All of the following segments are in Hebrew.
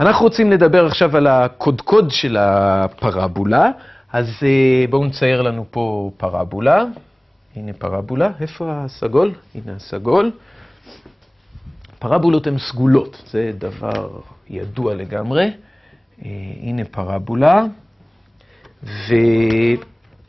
אנחנו רוצים לדבר עכשיו על הקודקוד של הפרבולה, אז אה, בואו נצייר לנו פה פרבולה. הנה פרבולה, איפה הסגול? הנה הסגול. פרבולות הן סגולות, זה דבר ידוע לגמרי. אה, הנה פרבולה,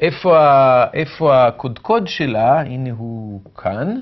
ואיפה הקודקוד שלה? הנה הוא כאן,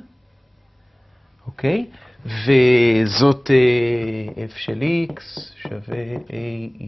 אוקיי? וזאת אה, f של x שווה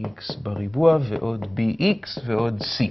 ax בריבוע ועוד bx ועוד c.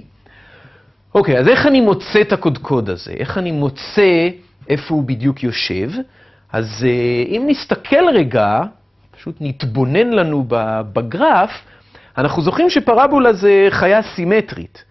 אוקיי, אז איך אני מוצא את הקודקוד הזה? איך אני מוצא איפה הוא בדיוק יושב? אז אה, אם נסתכל רגע, פשוט נתבונן לנו בגרף, אנחנו זוכרים שפרבולה זה חיה סימטרית,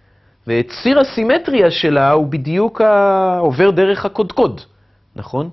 וציר הסימטריה שלה הוא בדיוק עובר דרך הקודקוד, נכון?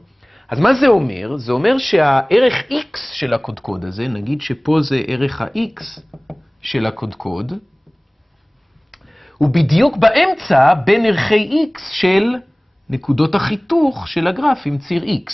אז מה זה אומר? זה אומר שהערך x של הקודקוד הזה, נגיד שפה זה ערך ה-x של הקודקוד, הוא בדיוק באמצע בין ערכי x של נקודות החיתוך של הגרף עם ציר x.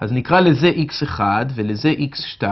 אז נקרא לזה x1 ולזה x2,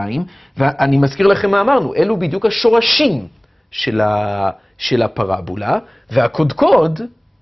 ואני מזכיר לכם מה אמרנו, אלו בדיוק השורשים של, ה, של הפרבולה, והקודקוד,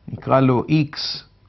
נקרא לו x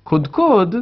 קודקוד,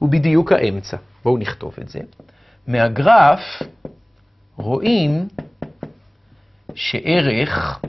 הוא בדיוק האמצע. בואו נכתוב את זה. מהגרף רואים שערך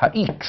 ה-x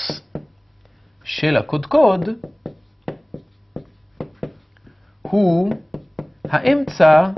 של הקודקוד הוא האמצע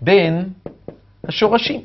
בין השורשים.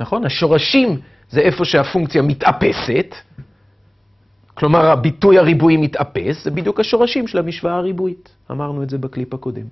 נכון? השורשים זה איפה שהפונקציה מתאפסת, כלומר, הביטוי הריבועי מתאפס, זה בדיוק השורשים של המשוואה הריבועית. אמרנו את זה בקליפ הקודם.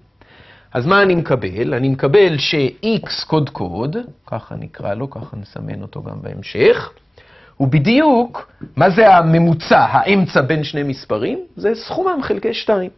אז מה אני מקבל? אני מקבל ש-x קודקוד, ככה נקרא לו, ככה נסמן אותו גם בהמשך, הוא בדיוק, מה זה הממוצע, האמצע בין שני מספרים? זה סכומם חלקי 2.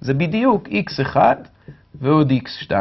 זה בדיוק x1 ועוד x2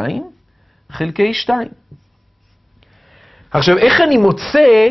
חלקי 2. עכשיו, איך אני מוצא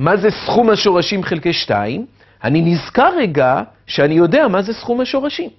מה זה סכום השורשים חלקי 2, אני נזכר רגע שאני יודע מה זה סכום השורשים.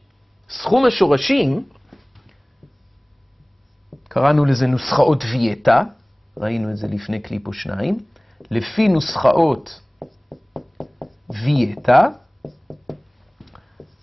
סכום השורשים, קראנו לזה נוסחאות ויאטה, ראינו את זה לפני קליפ או שניים, לפי נוסחאות ויאטה,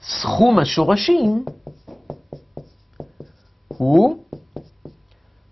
סכום השורשים הוא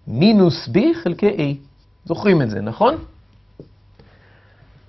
מינוס b חלקי a. זוכרים את זה, נכון?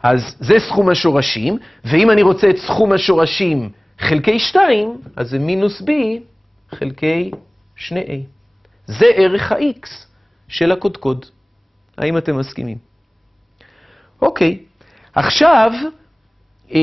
אז זה סכום השורשים, ואם אני רוצה את סכום השורשים חלקי 2, אז זה מינוס b חלקי 2a. זה ערך ה-x של הקודקוד. האם אתם מסכימים? אוקיי, עכשיו, אה,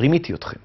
רימיתי אתכם.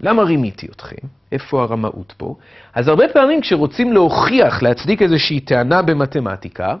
למה רימיתי אתכם? איפה הרמאות פה? אז הרבה פעמים כשרוצים להוכיח, להצדיק איזושהי טענה במתמטיקה,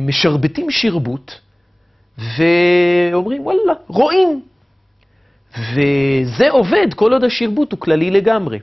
משרבטים שרבוט ואומרים, וואלה, רואים. וזה עובד כל עוד השרבוט הוא כללי לגמרי.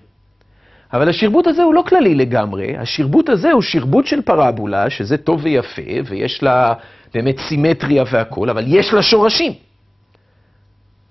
אבל השרבוט הזה הוא לא כללי לגמרי, השרבוט הזה הוא שרבוט של פרבולה, שזה טוב ויפה, ויש לה באמת סימטריה והכול, אבל יש לה שורשים.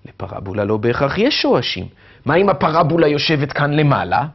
לפרבולה לא בהכרח יש שורשים. מה אם הפרבולה יושבת כאן למעלה?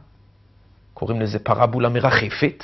קוראים לזה פרבולה מרחפת,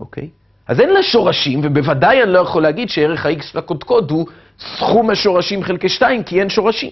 אוקיי? אז אין לה שורשים, ובוודאי אני לא יכול להגיד שערך ה-x לקודקוד הוא סכום השורשים חלקי 2, כי אין שורשים.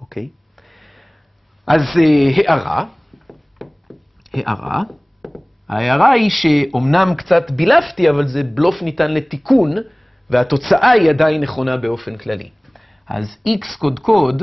אוקיי? אז אה, הערה, הערה, ההערה היא שאומנם קצת בילפתי, אבל זה בלוף ניתן לתיקון, והתוצאה היא עדיין נכונה באופן כללי. אז x קודקוד,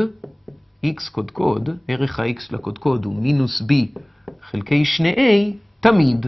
x קודקוד, ערך ה-x לקודקוד הוא מינוס b חלקי 2a, תמיד.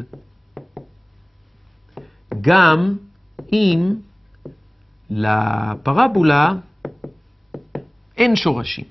גם אם לפרבולה אין שורשים.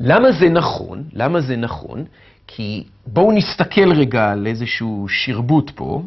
למה זה נכון? למה זה נכון? כי בואו נסתכל רגע על איזשהו שרבוט פה.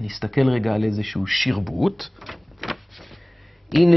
נסתכל רגע על איזשהו שרבוט. הנה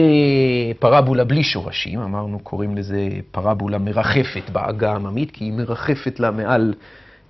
פרבולה בלי שורשים, אמרנו, קוראים לזה פרבולה מרחפת בעגה העממית, כי היא מרחפת לה מעל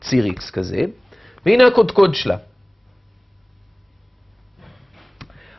ציר X כזה, והנה הקודקוד שלה.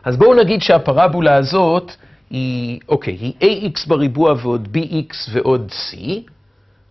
אז בואו נגיד שהפרבולה הזאת היא, אוקיי, היא ax בריבוע ועוד bx ועוד c,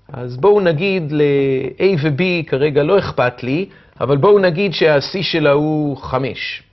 אז בואו נגיד ל-a ו-b כרגע לא אכפת לי, אבל בואו נגיד שה-c שלה הוא 5.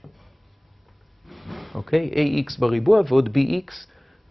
אוקיי? ax בריבוע ועוד bx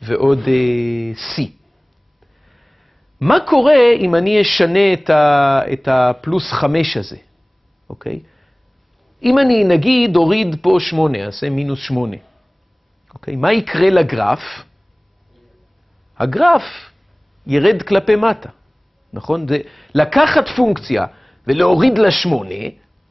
ועוד uh, c. מה קורה אם אני אשנה את, ה, את הפלוס 5 הזה, אוקיי? אם אני נגיד אוריד פה 8, אעשה מינוס 8, אוקיי? מה יקרה לגרף? הגרף ירד כלפי מטה, נכון? זה לקחת פונקציה ולהוריד לה 8,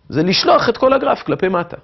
זה לשלוח את כל הגרף כלפי מטה.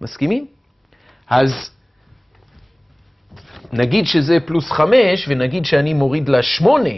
מסכימים? אז נגיד שזה פלוס 5, ונגיד שאני מוריד לה 8,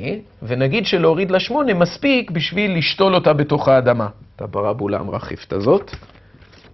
ונגיד שלהוריד לה 8 מספיק בשביל לשתול אותה בתוך האדמה. את הפרבולה המרחיפת הזאת.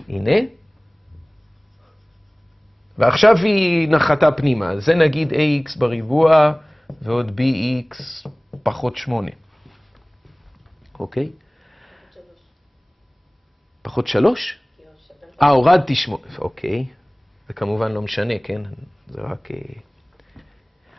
הנה. ועכשיו היא נחתה פנימה. זה נגיד ax בריבוע ועוד bx פחות 8. אוקיי? פחות 3? אה, הורדתי 8. אוקיי. זה כמובן לא משנה, כן? זה רק...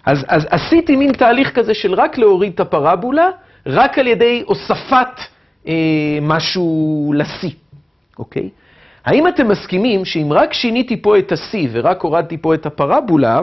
אז, אז עשיתי מין תהליך כזה של רק להוריד את הפרבולה, רק על ידי הוספת אה, משהו לשיא, אוקיי? האם אתם מסכימים שאם רק שיניתי פה את ה-C ורק הורדתי פה את הפרבולה,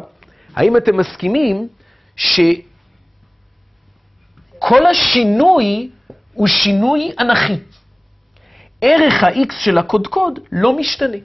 האם אתם מסכימים שכל השינוי הוא שינוי אנכי? ערך ה-X של הקודקוד לא משתנה,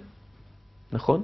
נכון?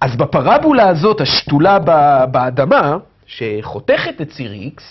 אז בפרבולה הזאת, השתולה באדמה, שחותכת את ציר X,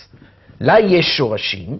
לה יש שורשים,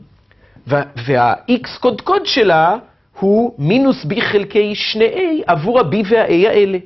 וה-X קודקוד שלה הוא מינוס B חלקי 2A עבור ה-B וה-A האלה.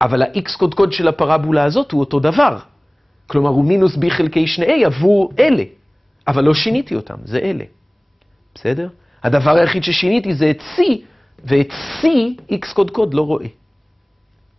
אבל ה-X קודקוד של הפרבולה הזאת הוא אותו דבר. כלומר, הוא מינוס B חלקי 2A עבור אלה. אבל לא שיניתי אותם, זה אלה. בסדר? הדבר היחיד ששיניתי זה את C, ואת C X קודקוד לא רואה.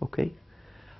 אוקיי?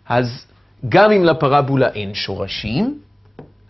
אז גם אם לפרבולה אין שורשים,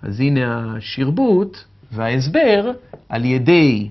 אז הנה השרבוט וההסבר על ידי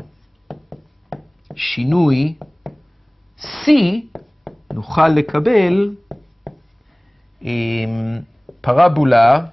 שינוי C נוכל לקבל עם פרבולה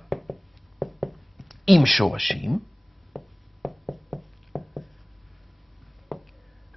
עם שורשים,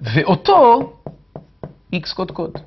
ואותו x קודקוד.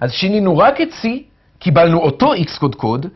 אז שינינו רק את C, קיבלנו אותו x קודקוד,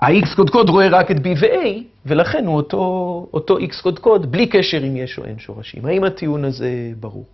ה-x קודקוד רואה רק את b ו-a, ולכן הוא אותו, אותו x קודקוד, בלי קשר אם יש או אין שורשים. האם הטיעון הזה ברור?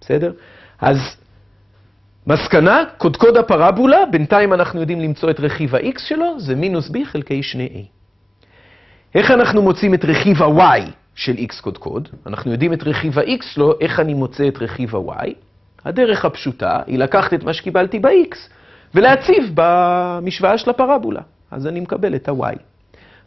בסדר? אז מסקנה, קודקוד הפרבולה, בינתיים אנחנו יודעים למצוא את רכיב ה-x שלו, זה מינוס b חלקי 2a. איך אנחנו מוצאים את רכיב ה-y של x קודקוד? אנחנו יודעים את רכיב ה-x שלו, איך אני מוצא את רכיב ה-y? הדרך הפשוטה היא לקחת את מה שקיבלתי ב-x ולהציב במשוואה של הפרבולה. אז אני מקבל את ה-y.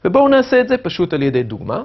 ובואו נעשה את זה פשוט על ידי דוגמה.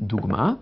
דוגמה.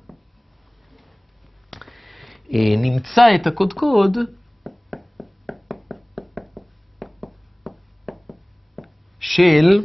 אה, נמצא את הקודקוד של,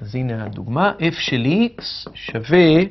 אז הנה הדוגמה, f של x שווה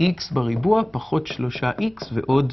x בריבוע פחות 3x ועוד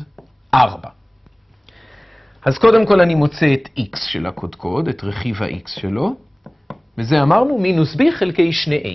4. אז קודם כל אני מוצא את x של הקודקוד, את רכיב ה-x שלו, וזה אמרנו מינוס b חלקי 2a.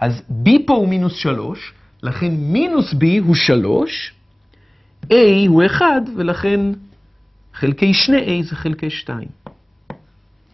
אז b פה הוא מינוס 3, לכן מינוס b הוא 3, a הוא 1, ולכן חלקי 2a זה חלקי 2.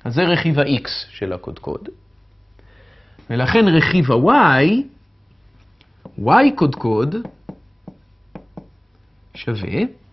אז זה רכיב ה-x של הקודקוד. ולכן רכיב ה-y, y קודקוד, שווה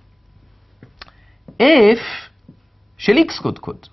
f של x קודקוד.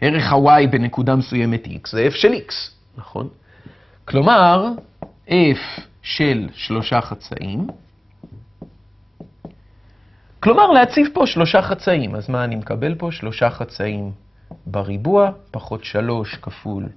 ערך ה-y בנקודה מסוימת x זה f של x, נכון? כלומר, f של שלושה חצאים, כלומר להציב פה שלושה חצאים. אז מה אני מקבל פה? שלושה חצאים בריבוע, פחות שלוש כפול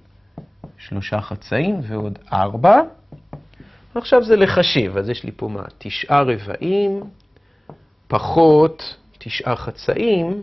שלושה חצאים ועוד ארבע. עכשיו זה לחשב, אז יש לי פה מה? תשעה רבעים פחות תשעה חצאים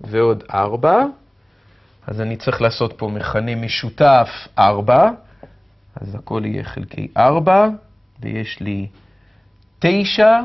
ועוד ארבע. אז אני צריך לעשות פה מכנה משותף 4, אז הכל יהיה חלקי 4, ויש לי 9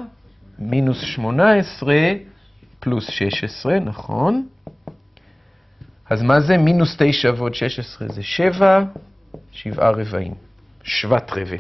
מינוס 18 פלוס 16, נכון? אז מה זה מינוס 9 ועוד 16? זה 7, 7 רבעים, שוות רבע.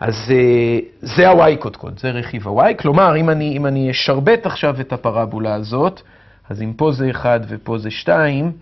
אז אה, זה ה-y קודקוד, זה רכיב ה-y. כלומר, אם אני, אם אני אשרבט עכשיו את הפרבולה הזאת, אז אם פה זה 1 ופה זה 2,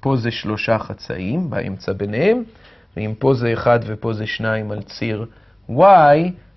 פה זה שלושה חצאים באמצע ביניהם, ואם פה זה 1 ופה זה 2 על ציר y,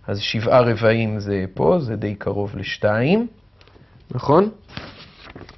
אז שבעה רבעים זה פה, זה די קרוב ל-2, נכון?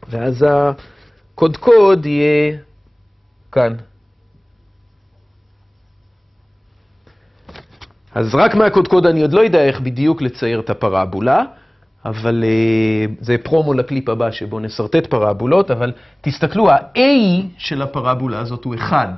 ואז הקודקוד יהיה כאן. אז רק מהקודקוד אני עוד לא יודע איך בדיוק לצייר את הפרבולה, אבל uh, זה פרומו לקליפ הבא שבו נסרטט פרבולות, אבל תסתכלו, ה-A של הפרבולה הזאת הוא 1,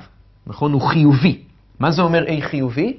נכון? הוא חיובי. מה זה אומר A חיובי?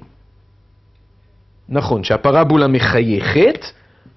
נכון, שהפרבולה מחייכת,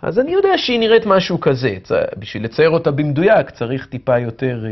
אז אני יודע שהיא נראית משהו כזה. בשביל לצייר אותה במדויק צריך טיפה יותר אה,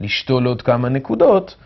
לשתול עוד כמה נקודות,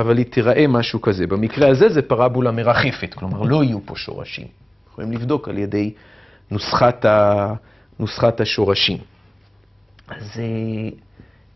אבל היא תיראה משהו כזה. במקרה הזה זה פרבולה מרחפת, כלומר לא יהיו פה שורשים. יכולים לבדוק על ידי נוסחת, ה, נוסחת השורשים. אז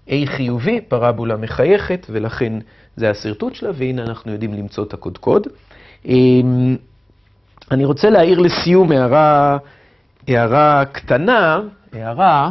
אה, A חיובי, פרבולה מחייכת, ולכן זה השרטוט שלה, והנה אנחנו יודעים למצוא את הקודקוד. אה, אני רוצה להעיר לסיום הערה, הערה קטנה, הערה,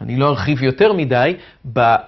אני לא ארחיב יותר מדי,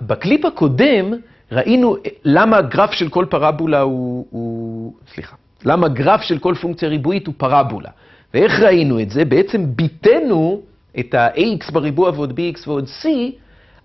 בקליפ הקודם ראינו למה הגרף של כל פרבולה הוא, הוא, סליחה, למה גרף של כל פונקציה ריבועית הוא פרבולה. ואיך ראינו את זה? בעצם ביטאנו את ה-ax בריבוע ועוד bx ועוד c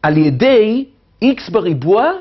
על ידי x בריבוע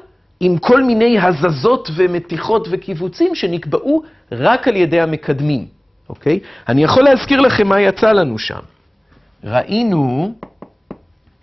עם כל מיני הזזות ומתיחות וקיבוצים שנקבעו רק על ידי המקדמים, אוקיי? אני יכול להזכיר לכם מה יצא לנו שם. ראינו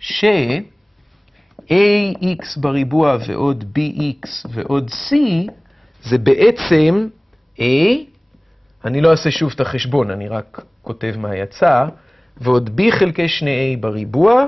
ש-ax בריבוע ועוד bx ועוד c זה בעצם a, אני לא אעשה שוב את החשבון, אני רק כותב מה יצא, ועוד b חלקי 2a בריבוע,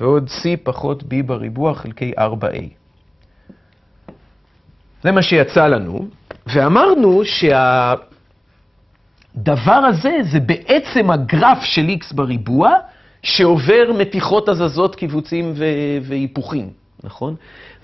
ועוד c פחות b בריבוע חלקי 4a. זה מה שיצא לנו, ואמרנו שהדבר הזה זה בעצם הגרף של x בריבוע, שעובר מתיחות, הזזות, קיבוצים והיפוכים, נכון?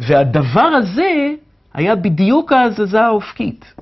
והדבר הזה היה בדיוק ההזזה האופקית.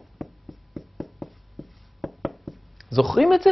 זוכרים את זה?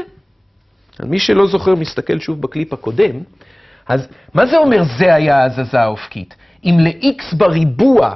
מי שלא זוכר, מסתכל שוב בקליפ הקודם. אז מה זה אומר זה היה ההזזה האופקית? אם ל-x בריבוע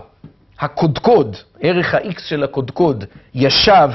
הקודקוד, ערך ה-x של הקודקוד, ישב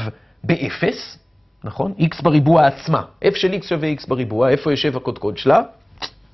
ב-0, נכון? x בריבוע עצמה. f של x שווה x בריבוע, איפה יושב הקודקוד שלה?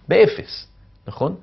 ב-0, נכון?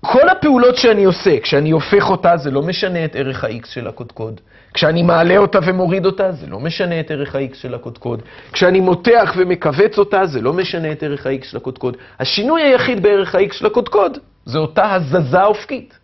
כל הפעולות שאני עושה, כשאני הופך אותה, זה לא משנה את ערך ה-x של הקודקוד. כשאני מעלה אותה ומוריד אותה, זה לא משנה את ערך ה-x של הקודקוד. כשאני מותח ומכווץ אותה, זה לא משנה את ערך ה-x של הקודקוד. השינוי היחיד בערך ה-x של הקודקוד זה אותה הזזה אופקית,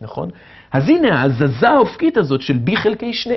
נכון? אז הנה, ההזזה האופקית הזאת של b חלקי 2a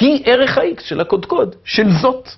היא ערך ה-x של הקודקוד, של זאת,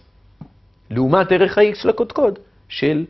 לעומת ערך ה-x של הקודקוד של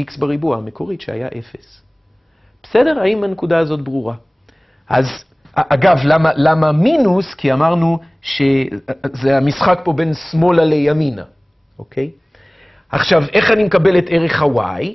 x בריבוע המקורית שהיה 0. בסדר? האם הנקודה הזאת ברורה? אז אגב, למה, למה מינוס? כי אמרנו שזה המשחק פה בין שמאלה לימינה, אוקיי? עכשיו, איך אני מקבל את ערך ה-y?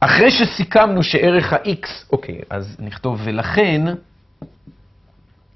אחרי שסיכמנו שערך ה-x, אוקיי, אז נכתוב, ולכן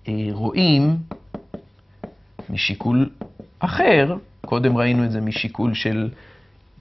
אה, רואים משיקול אחר, קודם ראינו את זה משיקול של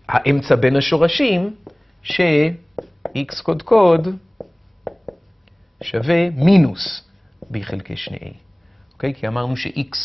האמצע בין השורשים, ש-x קודקוד שווה מינוס b חלקי 2a, אוקיי? כי אמרנו ש-x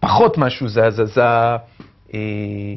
פחות משהו זה הזזה, אה,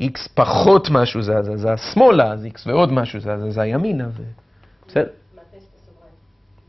x פחות משהו זה הזזה שמאלה, אז x ועוד משהו זה הזזה ימינה, ו... בסדר?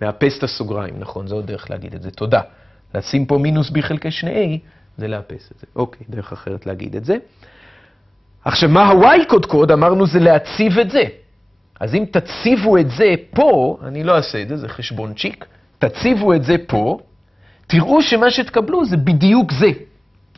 מאפס את הסוגריים, נכון, זו עוד דרך להגיד את זה, תודה. לשים פה מינוס b חלקי 2a זה לאפס את זה. אוקיי, דרך אחרת להגיד את זה. עכשיו, מה ה-y קודקוד? אמרנו זה להציב את זה. אז אם תציבו את זה פה, אני לא אעשה את זה, זה חשבון צ'יק, תציבו את זה פה, תראו שמה שתקבלו זה בדיוק זה.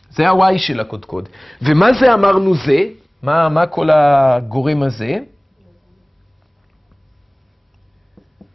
זה ה-y של הקודקוד. ומה זה אמרנו זה? מה, מה כל הגורם הזה?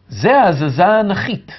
זה ההזזה האנכית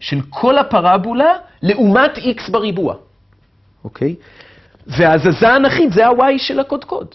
של כל הפרבולה לעומת x בריבוע, אוקיי? וההזזה האנכית זה ה-y של הקודקוד.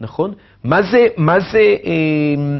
נכון? מה זה, מה זה, אה,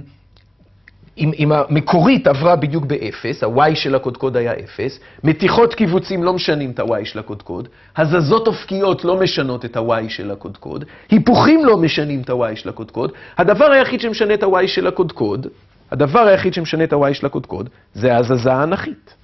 אם, אם המקורית עברה בדיוק באפס, ה-y של הקודקוד היה אפס, מתיחות קיבוצים לא משנים את ה-y של הקודקוד, הזזות אופקיות לא משנות את ה-y של הקודקוד, היפוכים לא משנים את ה-y של הקודקוד, הדבר היחיד שמשנה את ה-y של הקודקוד, הדבר היחיד שמשנה את ה-y של הקודקוד, זה ההזזה האנכית.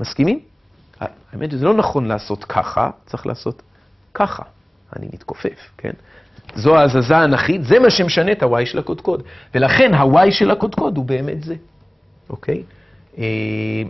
מסכימים? האמת שזה לא נכון לעשות ככה, צריך לעשות ככה. אני מתכופף, כן? זו ההזזה האנכית, זה מה שמשנה את ה-y של הקודקוד. ולכן ה-y של הקודקוד הוא באמת זה, אוקיי? אה,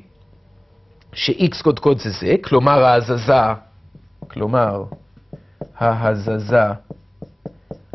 ש-x קודקוד זה זה, כלומר ההזזה, כלומר ההזזה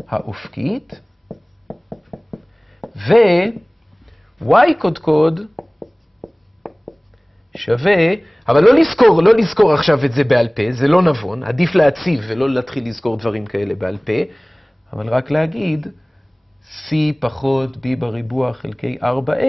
האופקית, ו-y קודקוד שווה, אבל לא לזכור, לא לזכור עכשיו את זה בעל פה, זה לא נבון, עדיף להציב ולא להתחיל לזכור דברים כאלה בעל פה, אבל רק להגיד c פחות b בריבוע חלקי 4a,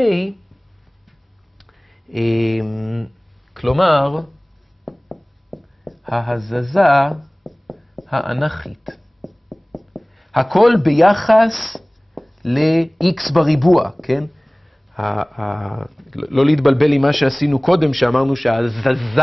אמ, כלומר, ההזזה האנכית. הכל ביחס ל-x בריבוע, כן? לא להתבלבל עם מה שעשינו קודם, שאמרנו שההזזה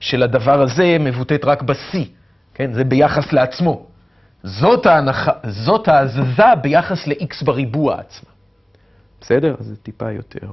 של הדבר הזה מבוטאת רק ב-C, כן? זה ביחס לעצמו. זאת, ההנח... זאת ההזזה ביחס ל-x בריבוע עצמה. בסדר? אז זה טיפה יותר.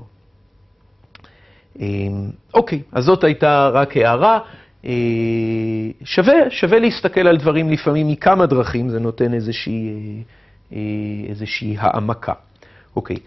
אמ, אוקיי, אז זאת הייתה רק הערה. אה, שווה, שווה להסתכל על דברים לפעמים מכמה דרכים, זה נותן איזושהי, אה, אה, איזושהי העמקה. אוקיי,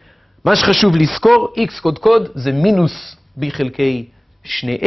מה שחשוב לזכור, x קודקוד זה מינוס b חלקי 2a,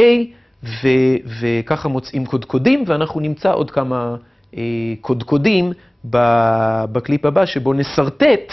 ו- וככה מוצאים קודקודים, ואנחנו נמצא עוד כמה אה, קודקודים בקליפ הבא, שבו נסרטט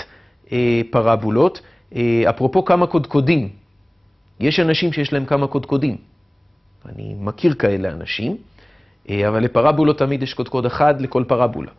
אה, פרבולות. אה, אפרופו כמה קודקודים, יש אנשים שיש להם כמה קודקודים. אני מכיר כאלה אנשים, אבל לפרבולות תמיד יש קודקוד אחד לכל פרבולה.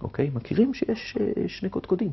אוקיי? מכירים שיש שני קודקודים.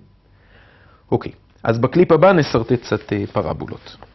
אוקיי, אז בקליפ הבא נסרטט קצת פרבולות.